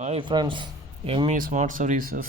Hi friends ME smart services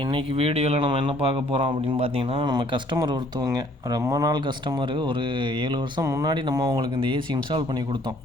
இன்றைக்கி வீடியோவில் நம்ம என்ன பார்க்க போகிறோம் அப்படின்னு பார்த்தீங்கன்னா நம்ம கஸ்டமர் ஒருத்தவங்க ரொம்ப நாள் கஸ்டமரு ஒரு ஏழு வருஷம் முன்னாடி நம்ம அவங்களுக்கு இந்த ஏசி இன்ஸ்டால் பண்ணி கொடுத்தோம்.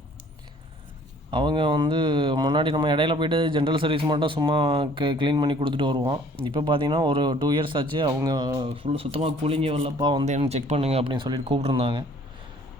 அவங்க வந்து முன்னாடி நம்ம இடையில போயிட்டு ஜென்ரல் சர்வீஸ் மட்டும் சும்மா க்ளீன் பண்ணி கொடுத்துட்டு வருவோம். இப்போ பார்த்தீங்கன்னா ஒரு டூ இயர்ஸ் ஆச்சு. அவங்க ஃபுல் சுத்தமாக கூலிங்கே வரலப்பா வந்து என்ன செக் பண்ணுங்க அப்படின்னு சொல்லிட்டு கூப்பிட்ருந்தாங்க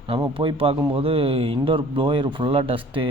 நம்ம போய் பார்க்கும்போது இன்டோர் ப்ளோயர் ஃபுல்லாக டஸ்ட்டு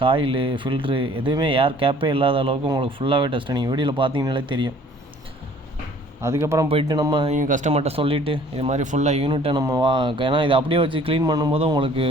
காயிலு ஃபில்ட்ரு எதுவுமே ஏர் கேப்பே இல்லாத அளவுக்கு உங்களுக்கு ஃபுல்லாகவே டஸ்ட்டு நீங்கள் வீடியோவில் பார்த்தீங்கனாலே தெரியும். அதுக்கப்புறம் போயிட்டு நம்ம கஸ்டமர்கிட்ட சொல்லிவிட்டு இது மாதிரி ஃபுல்லாக யூனிட்டை நம்ம வா ஏன்னா இது அப்படியே வச்சு க்ளீன் பண்ணும்போது உங்களுக்கு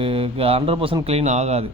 ஹண்ட்ரட் பர்சன்ட் க்ளீன் ஆகாது.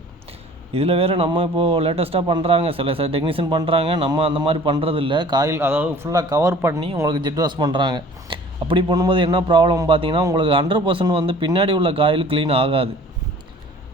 இதில் வேறு நம்ம இப்போது லேட்டஸ்ட்டாக பண்ணுறாங்க சில சில டெக்னீஷியன் பண்ணுறாங்க நம்ம அந்த மாதிரி பண்ணுறதில்ல காயில் அதாவது ஃபுல்லாக கவர் பண்ணி உங்களுக்கு ஜெட் வாஷ் பண்ணுறாங்க அப்படி பண்ணும்போது என்ன ப்ராப்ளம் பார்த்தீங்கன்னா உங்களுக்கு ஹண்ட்ரட் பர்சன்ட் வந்து பின்னாடி உள்ள காயில் க்ளீன் ஆகாது.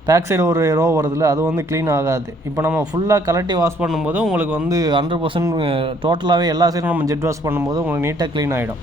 பேக் சைடு ஒரு ரோ வருதுல்ல அது வந்து க்ளீன் ஆகாது. இப்போ நம்ம ஃபுல்லாக கலட்டி வாஷ் பண்ணும்போது உங்களுக்கு வந்து ஹண்ட்ரட் பர்சன்ட் டோட்டலாகவே எல்லா சைடும் நம்ம ஜெட் வாஷ் பண்ணும்போது உங்களுக்கு நீட்டாக க்ளீன் ஆகிடும்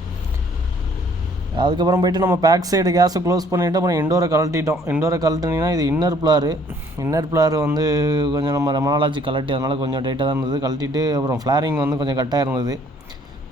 அதுக்கப்புறம் போயிட்டு நம்ம பேக் சைடு கேஸை க்ளோஸ் பண்ணிவிட்டு அப்புறம் இண்டோரை கலட்டிட்டோம் இண்டோரை கலட்டினீங்கன்னா இது இன்னர் பிளாரு இன்னர் பிளார் வந்து கொஞ்சம் நம்ம ரொம்ப நாளாச்சு கழட்டி அதனால் கொஞ்சம் டைட்டாக தான் இருந்தது. கலட்டிட்டு அப்புறம் ஃப்ளாரிங் வந்து கொஞ்சம் கட்டாக இருந்தது.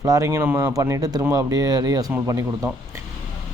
ஃப்ளாரிங்கும் நம்ம பண்ணிவிட்டு திரும்ப அப்படியே ரீஅசம்பிள் பண்ணி கொடுத்தோம்.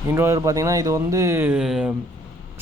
இன்னொரு பார்த்திங்கன்னா இது வந்து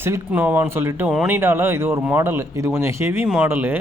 சில்க் நோவான்னு சொல்லிட்டு ஓனிடாவில் இது ஒரு மாடலு இது கொஞ்சம் ஹெவி மாடலு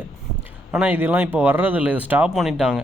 ஆனால் இதெல்லாம் இப்போ வர்றதில்லை. இது ஸ்டாப் பண்ணிட்டாங்க.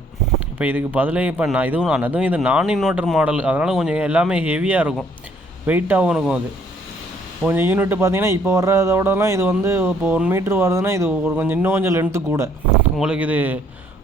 இப்போ இதுக்கு பதிலே இப்போ நான் இதுவும் நான் அதுவும் இது நான் இன்வெர்டர் மாடல் அதனால் கொஞ்சம் எல்லாமே ஹெவியாக இருக்கும். வெயிட்டாகவும் இருக்கும் அது. கொஞ்சம் யூனிட் பார்த்தீங்கன்னா இப்போ வர்றதோடலாம் இது வந்து இப்போ ஒன் மீட்ரு வருதுன்னா இது ஒரு கொஞ்சம் இன்னும் கொஞ்சம் லென்த்து கூட. உங்களுக்கு இது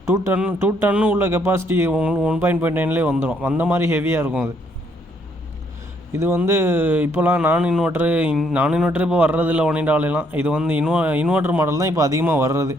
டூ டன் டூ டன்னு உள்ள கெப்பாசிட்டி உங்களுக்கு ஒன் பாயிண்ட் பாயிண்ட் நைன்லேயே வந்துடும் அந்த மாதிரி ஹெவியாக இருக்கும் அது. இது வந்து இப்போலாம் நான் இன்வெர்ட்ரு நான் இன்வெர்ட்ரு இப்போ வர்றதில்ல ஒனிடாலெலாம் இது வந்து இன்வ இன்வெர்ட்ரு மாடல் தான் இப்போ அதிகமாக வர்றது.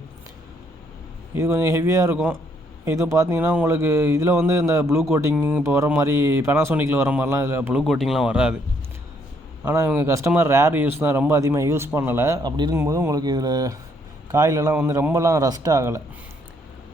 இது கொஞ்சம் ஹெவியாக இருக்கும். இது பார்த்தீங்கன்னா உங்களுக்கு இதில் வந்து இந்த ப்ளூ கோட்டிங் இப்போ வர மாதிரி பெனாசோனிக்கில் வர மாதிரிலாம் இதில் ப்ளூ கோட்டிங்லாம் வராது. ஆனால் இவங்க கஸ்டமர் ரேர் யூஸ் தான் ரொம்ப அதிகமாக யூஸ் பண்ணலை. அப்படி இருக்கும்போது உங்களுக்கு இதில் காயிலெல்லாம் வந்து ரொம்பலாம் ரஸ்ட் ஆகலை.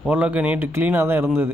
ஓரளவுக்கு நீட்டு க்ளீனாக தான் இருந்தது.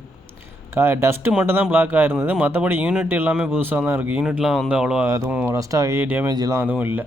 கா டஸ்ட்டு மட்டும் தான் பிளாக் ஆகிருந்தது மற்றபடி யூனிட் எல்லாமே புதுசாக தான் இருக்குது யூனிட்லாம் வந்து அவ்வளோ எதுவும் ரஸ்ட் ஆகி டேமேஜ்லாம் எதுவும் இல்லை.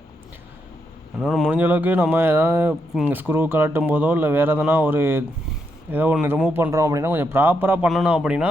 அதனால் முடிஞ்ச அளவுக்கு நம்ம எதாவது ஸ்க்ரூ கலட்டும் போதோ இல்லை வேறு எதனா ஒரு ஏதோ ஒன்று ரிமூவ் பண்ணுறோம் அப்படின்னா கொஞ்சம் ப்ராப்பராக பண்ணணும் அப்படின்னா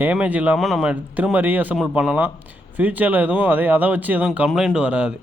டேமேஜ் இல்லாமல் நம்ம திரும்ப ரீஅசம்பிள் பண்ணலாம். ஃப்யூச்சரில் எதுவும் அதே அதை வச்சு எதுவும் கம்ப்ளைண்ட் வராது.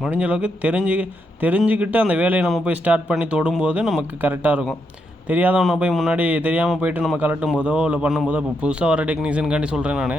முடிஞ்ச அளவுக்கு தெரிஞ்சு தெரிஞ்சுக்கிட்டு அந்த வேலையை நம்ம போய் ஸ்டார்ட் பண்ணி தொடும்போது நமக்கு கரெக்டாக இருக்கும். தெரியாதவனை போய் முன்னாடி தெரியாமல் போயிட்டு நம்ம கலட்டும் போதோ இல்லை பண்ணும்போதோ இப்போ புதுசாக வர டெக்னீஷியனுக்காண்டி சொல்கிறேன் நான்.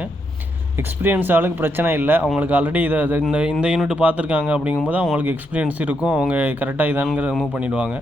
எக்ஸ்பீரியன்ஸ் ஆளுக்கு பிரச்சனை இல்லை. அவங்களுக்கு ஆல்ரெடி இதை இந்த இந்த யூனிட் பார்த்துருக்காங்க அப்படிங்கும்போது அவங்களுக்கு எக்ஸ்பீரியன்ஸ் இருக்கும். அவங்க கரெக்டாக இதானுங்கிற ரிமூவ் பண்ணிவிடுவாங்க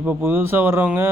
இப்போ புதுசாக வர்றவங்க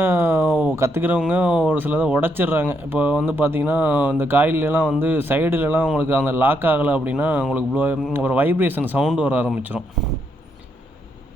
கற்றுக்கிறவங்க ஒரு சிலதை உடச்சிட்றாங்க. இப்போ வந்து பார்த்திங்கன்னா இந்த காயிலெலாம் வந்து சைடுலலாம் உங்களுக்கு அந்த லாக் ஆகலை அப்படின்னா உங்களுக்கு ப்ளோ ஒரு வைப்ரேஷன் சவுண்டு வர ஆரம்பிச்சிடும்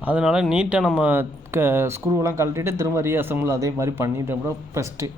அதனால் நீட்டாக நம்ம க ஸ்க்ரூவெல்லாம் கழட்டிட்டு திரும்ப ரீஅசம்பிள் அதே மாதிரி பண்ணிட்டோம்னா பெஸ்ட்டு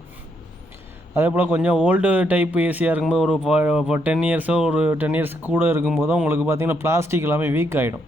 அதே போல் கொஞ்சம் ஓல்டு டைப் ஏசியாக இருக்கும்போது ஒரு டென் இயர்ஸோ ஒரு டென் இயர்ஸ் கூட இருக்கும்போதோ உங்களுக்கு பார்த்திங்கன்னா பிளாஸ்டிக் எல்லாமே வீக் ஆகிடும்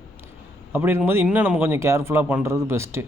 அப்படி இருக்கும்போது இன்னும் நம்ம கொஞ்சம் கேர்ஃபுல்லாக பண்ணுறது பெஸ்ட்டு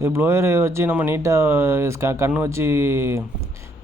இது ப்ளோயர் வச்சு நம்ம நீட்டாக கண் வச்சு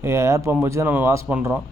ஏர் பம்ப் வச்சு தான் நம்ம வாஷ் பண்ணுறோம்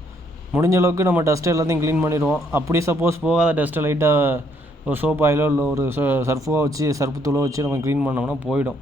முடிஞ்ச அளவுக்கு நம்ம டஸ்ட்டு எல்லாத்தையும் க்ளீன் பண்ணிடுவோம். அப்படி சப்போஸ் போகாத டஸ்ட்டை லைட்டாக ஒரு சோப் ஆயிலோ இல்லை ஒரு சர்ஃபோ வச்சு சர்ப்புத்தூளோ தூளோ வச்சு நம்ம க்ளீன் பண்ணோம்னா போயிடும்.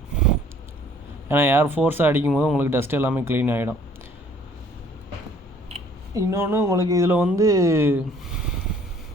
ஏன்னா ஏர் ஃபோர்ஸாக அடிக்கும் போது உங்களுக்கு டஸ்ட் எல்லாமே க்ளீன் ஆகிடும் இன்னொன்று உங்களுக்கு இதில் வந்து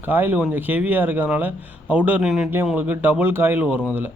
காயில் கொஞ்சம் ஹெவியாக இருக்கிறதுனால அவுட்டோர் யூனிட்லேயும் உங்களுக்கு டபுள் காயில் வரும் இதில்.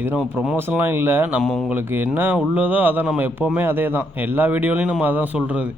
இது நம்ம ப்ரொமோஷன்லாம் இல்லை. நம்ம உங்களுக்கு என்ன உள்ளதோ அதை நம்ம எப்போவுமே அதே தான் எல்லா வீடியோலையும் நம்ம அதான் சொல்கிறது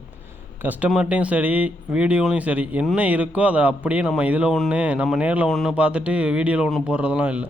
கஸ்டமர்கிட்டையும் சரி வீடியோலையும் சரி என்ன இருக்கோ அதை அப்படியே நம்ம இதில் ஒன்று நம்ம நேரில் ஒன்று பார்த்துட்டு வீடியோவில் ஒன்று போடுறதெல்லாம் இல்லை.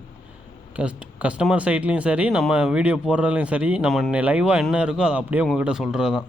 கஸ்ட் கஸ்டமர் சைட்லேயும் சரி நம்ம வீடியோ போடுறதுலையும் சரி நம்ம லைவாக என்ன இருக்கோ அதை அப்படியே உங்கள்கிட்ட சொல்கிறது தான்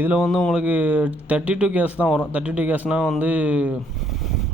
இதில் வந்து உங்களுக்கு தேர்ட்டி டூ கேஸ் தான் வரும். தேர்ட்டி டூ கேஸ்னால் வந்து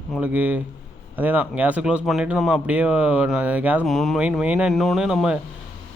உங்களுக்கு அதே தான் கேஸை க்ளோஸ் பண்ணிவிட்டு நம்ம அப்படியே கேஸ் மெயின் மெயினாக இன்னொன்று நம்ம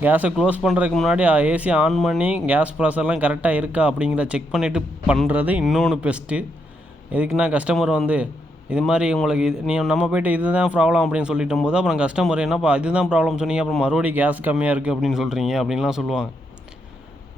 கேஸை க்ளோஸ் பண்ணுறதுக்கு முன்னாடி ஏசி ஆன் பண்ணி கேஸ் ப்ரெஷர்லாம் கரெக்டாக இருக்கா அப்படிங்கிறத செக் பண்ணிவிட்டு பண்ணுறது இன்னொன்று பெஸ்ட்டு எதுக்குன்னா கஸ்டமர் வந்து இது மாதிரி உங்களுக்கு இது நீ நம்ம போய்ட்டு இதுதான் ப்ராப்ளம் அப்படின்னு சொல்லிட்டும் போது அப்புறம் கஸ்டமர் என்னப்பா இதுதான் ப்ராப்ளம் சொன்னீங்க அப்புறம் மறுபடியும் கேஸ் கம்மியாக இருக்குது அப்படின்னு சொல்கிறீங்க அப்படின்லாம் சொல்லுவாங்க.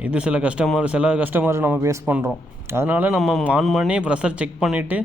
இது சில கஸ்டமர் சில கஸ்டமர் நம்ம ஃபேஸ் பண்ணுறோம் அதனால் நம்ம ஆன் பண்ணி ப்ரெஷர் செக் பண்ணிவிட்டு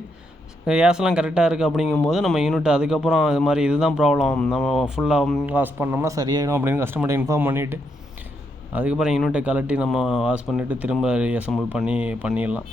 கேஸ்லாம் கரெக்டாக இருக்குது அப்படிங்கும்போது நம்ம யூனிட் அதுக்கப்புறம் இது மாதிரி இதுதான் ப்ராப்ளம். நம்ம ஃபுல்லாக வாஷ் பண்ணோம்னா சரியாயிடும் அப்படின்னு கஸ்டமர்கிட்ட இன்ஃபார்ம் பண்ணிவிட்டு அதுக்கப்புறம் யூனிட்டை கழட்டி நம்ம வாஷ் பண்ணிவிட்டு திரும்ப ரீஅசம்பிள் பண்ணி பண்ணிடலாம்.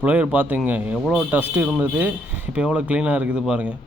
ப்ளோயர் பார்த்துங்க எவ்வளோ டஸ்ட் இருந்தது இப்போ எவ்வளோ க்ளீனாக இருக்குது பாருங்கள்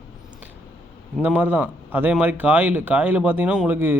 இந்த மாதிரி தான். அதே மாதிரி காயில் காயில் பார்த்திங்கன்னா உங்களுக்கு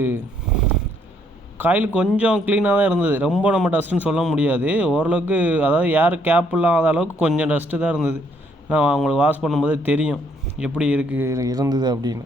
காயில் கொஞ்சம் க்ளீனாக தான் இருந்தது. ரொம்ப நம்ம டஸ்ட்டுன்னு சொல்ல முடியாது. ஓரளவுக்கு அதாவது ஏர் கேப் இல்லாத அளவுக்கு கொஞ்சம் டஸ்ட்டு தான் இருந்தது. நான் அவங்களுக்கு வாஷ் பண்ணும்போது தெரியும் எப்படி இருக்குது இருந்தது அப்படின்னு.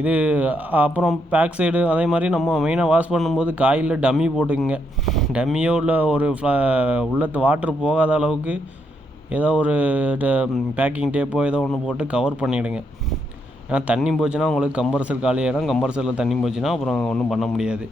இது அப்புறம் பேக் சைடு அதே மாதிரி நம்ம மெயினாக வாஷ் பண்ணும்போது காயில் டம்மி போட்டுக்குங்க. டம்மியோ இல்லை ஒரு ஃப்ளா உள்ள வாட்ரு போகாத அளவுக்கு ஏதோ ஒரு பேக்கிங் டேப்போ ஏதோ ஒன்று போட்டு கவர் பண்ணிவிடுங்க ஏன்னா தண்ணி போச்சுன்னா உங்களுக்கு கம்பரசர் காலியாகிடும் கம்பரசரில் தண்ணி போச்சுன்னா அப்புறம் ஒன்றும் பண்ண முடியாது.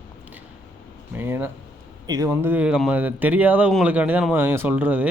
மெயினாக இது வந்து நம்ம தெரியாதவங்களுக்காண்டி தான் நம்ம சொல்கிறது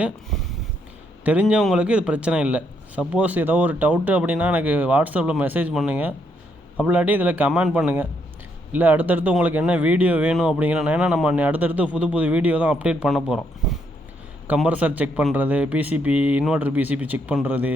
தெரிஞ்சவங்களுக்கு இது பிரச்சனை இல்லை. சப்போஸ் ஏதோ ஒரு டவுட்டு அப்படின்னா எனக்கு வாட்ஸ்அப்பில் மெசேஜ் பண்ணுங்கள் அப்படி இல்லாட்டி இதில் கமெண்ட் பண்ணுங்கள் இல்லை அடுத்தடுத்து உங்களுக்கு என்ன வீடியோ வேணும் அப்படிங்கிற ஏன்னா நம்ம அடுத்தடுத்து புது புது வீடியோ தான் அப்டேட் பண்ண போகிறோம் கம்பர்சர் செக் பண்ணுறது பிசிபி இன்வெர்டர் பிசிபி செக் பண்ணுறது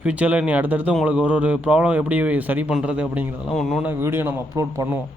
ஃப்யூச்சரில் நீ அடுத்தடுத்து உங்களுக்கு ஒரு ஒரு ப்ராப்ளம் எப்படி சரி பண்ணுறது அப்படிங்கிறதெல்லாம் ஒன்று ஒன்றா வீடியோ நம்ம அப்லோட் பண்ணுவோம்.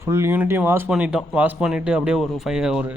ஃபுல் யூனிட்டியும் வாஷ் பண்ணிட்டோம். வாஷ் பண்ணிவிட்டு அப்படியே ஒரு ஃபைவ் ஒரு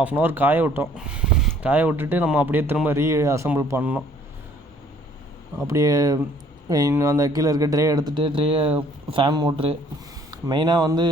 ஆஃப் அன் ஹவர் காய விட்டோம். காய விட்டுட்டு நம்ம அப்படியே திரும்ப ரீ அசம்பிள் பண்ணோம் அப்படியே இன்னும் அந்த கீழே இருக்க ட்ரே எடுத்துகிட்டு ட்ரே ஃபேன் மோட்ரு மெயினாக வந்து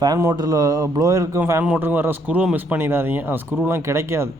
ஃபேன் மோட்டரில் ப்ளோயருக்கும் ஃபேன் மோட்டருக்கும் வர ஸ்க்ரூவை மிஸ் பண்ணிடாதீங்க. அந்த ஸ்க்ரூலாம் கிடைக்காது.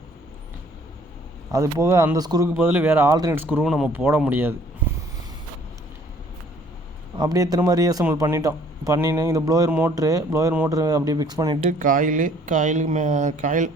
அது போக அந்த ஸ்க்ரூவுக்கு பதில் வேறு ஆல்டர்னேட் ஸ்க்ரூவும் நம்ம போட முடியாது. அப்படியே திரும்ப ரீஅசம்பிள் பண்ணிட்டோம். பண்ணின்னு இந்த ப்ளோயர் மோட்ரு ப்ளோயர் மோட்ரு அப்படியே ஃபிக்ஸ் பண்ணிவிட்டு காயில் காயில் மே coil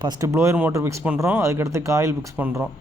first blower motor fix பண்ணுறோம் அதுக்கடுத்து காயில் ஃபிக்ஸ் பண்ணுறோம்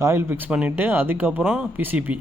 காயில் ஃபிக்ஸ் பண்ணிவிட்டு அதுக்கப்புறம் பிசிபி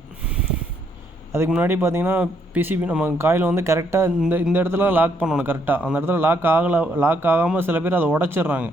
அதுக்கு முன்னாடி பார்த்தீங்கன்னா பிசிபி நம்ம காயில் வந்து கரெக்டாக இந்த இந்த இடத்துல லாக் பண்ணணும் கரெக்டாக அந்த இடத்துல லாக் ஆகலை லாக் ஆகாமல் சில பேர் அதை உடச்சிட்றாங்க.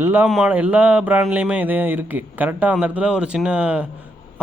எல்லா மா எல்லா ப்ராண்ட்லேயுமே இதே இருக்குது கரெக்டாக அந்த இடத்துல ஒரு சின்ன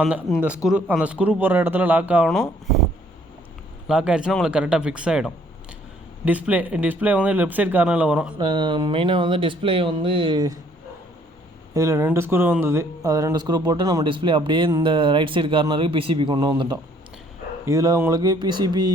அந்த இந்த ஸ்க்ரூ அந்த ஸ்க்ரூ போடுற இடத்துல லாக் ஆகணும். லாக் ஆகிடுச்சுன்னா உங்களுக்கு கரெக்டாக ஃபிக்ஸ் ஆகிடும் டிஸ்பிளே டிஸ்பிளே வந்து லெஃப்ட் சைட் கார்னரில் வரும். மெயினாக வந்து டிஸ்பிளே வந்து இதில் ரெண்டு ஸ்க்ரூ வந்தது. அது ரெண்டு ஸ்க்ரூ போட்டு நம்ம டிஸ்பிளே அப்படியே இந்த ரைட் சைடு கார்னருக்கு பிசிபி கொண்டு வந்துட்டோம். இதில் உங்களுக்கு பிசிபி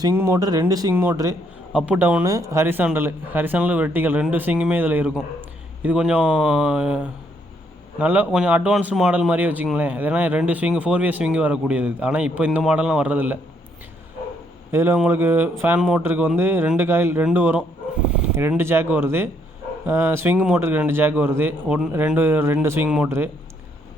ஸ்விங் மோட்ரு ரெண்டு swing motor up down horizontal horizontal vertical ரெண்டு ஸ்விங்குமே இதில் இருக்கும். இது கொஞ்சம் நல்ல கொஞ்சம் அட்வான்ஸ்டு மாடல் மாதிரியே வச்சுங்களேன் ஏன்னா ரெண்டு ஸ்விங்கு ஃபோர் வே ஸ்விங்கு வரக்கூடியது. ஆனால் இப்போ இந்த மாடல்லாம் வர்றதில்லை. இதில் உங்களுக்கு ஃபேன் மோட்டருக்கு வந்து ரெண்டு காயில் ரெண்டு வரும். ரெண்டு ஜாக் வருது. ஸ்விங் மோட்டருக்கு ரெண்டு ஜாக் வருது. ஒன் ரெண்டு ரெண்டு ஸ்விங் மோட்ரு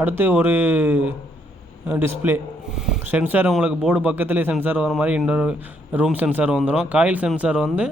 அடுத்து ஒரு டிஸ்பிளே சென்சார் உங்களுக்கு போர்டு பக்கத்துலேயே சென்சார் வர மாதிரி இண்டோர் ரூம் சென்சார் வந்துடும் காயில் சென்சார் வந்து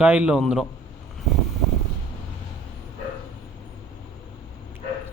காயிலில் வந்துடும்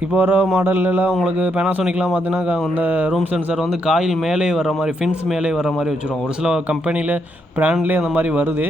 இப்போ வர மாடல்லாம் உங்களுக்கு பேனாசோனிக்லாம் பார்த்தீங்கன்னா அந்த ரூம் சென்சார் வந்து காயில் மேலே வர மாதிரி ஃபின்ஸ் மேலே வர மாதிரி வச்சுருவோம் ஒரு சில கம்பெனியில் ப்ராண்ட்லேயே அந்த மாதிரி வருது.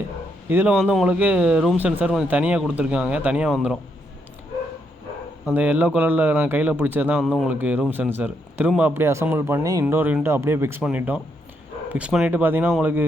இதில் வந்து உங்களுக்கு ரூம் சென்சார் கொஞ்சம் தனியாக கொடுத்துருக்காங்க. தனியாக வந்துடும் அந்த எல்லோ கலரில் நான் கையில் பிடிச்சது தான் வந்து உங்களுக்கு ரூம் சென்சார் திரும்ப அப்படியே அசம்பிள் பண்ணி இன்டோர் யூனிட் அப்படியே ஃபிக்ஸ் பண்ணிட்டோம். ஃபிக்ஸ் பண்ணிவிட்டு பார்த்தீங்கன்னா உங்களுக்கு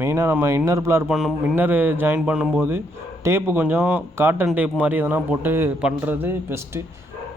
மெயினாக நம்ம இன்னர் பிளார் பண்ணும் இன்னர் ஜாயின் பண்ணும்போது டேப்பு கொஞ்சம் காட்டன் டேப் மாதிரி எதனா போட்டு பண்ணுறது பெஸ்ட்டு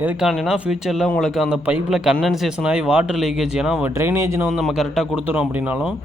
எதுக்காண்டினா ஃப்யூச்சரில் உங்களுக்கு அந்த பைப்பில் கண்டென்சேஷன் ஆகி வாட்டர் லீக்கேஜ் ஏன்னா ட்ரைனேஜினை வந்து நம்ம கரெக்டாக கொடுத்துறோம் அப்படின்னாலும்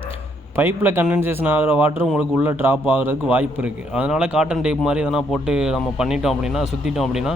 பைப்பில் கண்டென்சேஷன் ஆகிற வாட்டர் உங்களுக்கு உள்ளே ட்ராப் ஆகுறதுக்கு வாய்ப்பு இருக்குது அதனால் காட்டன் டைப் மாதிரி எதனா போட்டு நம்ம பண்ணிட்டோம் அப்படின்னா சுற்றிட்டோம் அப்படின்னா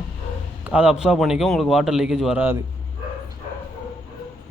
அதை அப்சர்வ் பண்ணிக்க உங்களுக்கு வாட்டர் லீக்கேஜ் வராது.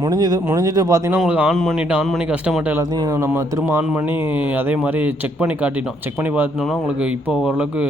முடிஞ்சது முடிஞ்சிட்டு பார்த்தீங்கன்னா உங்களுக்கு ஆன் பண்ணிவிட்டு ஆன் பண்ணி கஸ்டமர்கிட்ட எல்லாத்தையும் நம்ம திரும்ப ஆன் பண்ணி அதே மாதிரி செக் பண்ணி காட்டிட்டோம். செக் பண்ணி பார்த்துட்டோம்னா உங்களுக்கு இப்போ ஓரளவுக்கு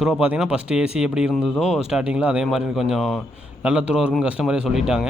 த்ரோ பார்த்தீங்கன்னா ஃபஸ்ட்டு ஏசி எப்படி இருந்ததோ ஸ்டார்டிங்கில் அதே மாதிரி கொஞ்சம் நல்ல த்ரோ இருக்குன்னு கஸ்டமரே சொல்லிட்டாங்க.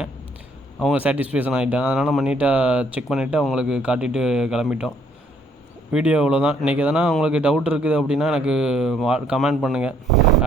அவங்க சாட்டிஸ்ஃபேக்ஷன் ஆகிட்டாங்க அதனால் நம்ம நீட்டாக செக் பண்ணிவிட்டு அவங்களுக்கு காட்டிட்டு கிளம்பிட்டோம். வீடியோ இவ்வளோதான் இன்றைக்கி எதனா உங்களுக்கு டவுட் இருக்குது அப்படின்னா எனக்கு கமெண்ட் பண்ணுங்கள்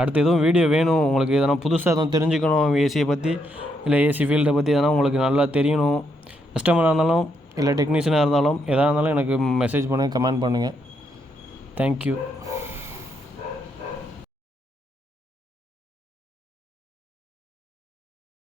அடுத்து எதுவும் வீடியோ வேணும் உங்களுக்கு எதனா புதுசாக எதுவும் தெரிஞ்சுக்கணும் ஏசியை பற்றி இல்லை ஏசி ஃபீல்டை பற்றி எதனா உங்களுக்கு நல்லா தெரியணும். கஸ்டமராக இருந்தாலும் இல்லை டெக்னீஷியனாக இருந்தாலும் எதாக இருந்தாலும் எனக்கு மெசேஜ் பண்ணுங்கள் கமெண்ட் பண்ணுங்கள் தேங்க்யூ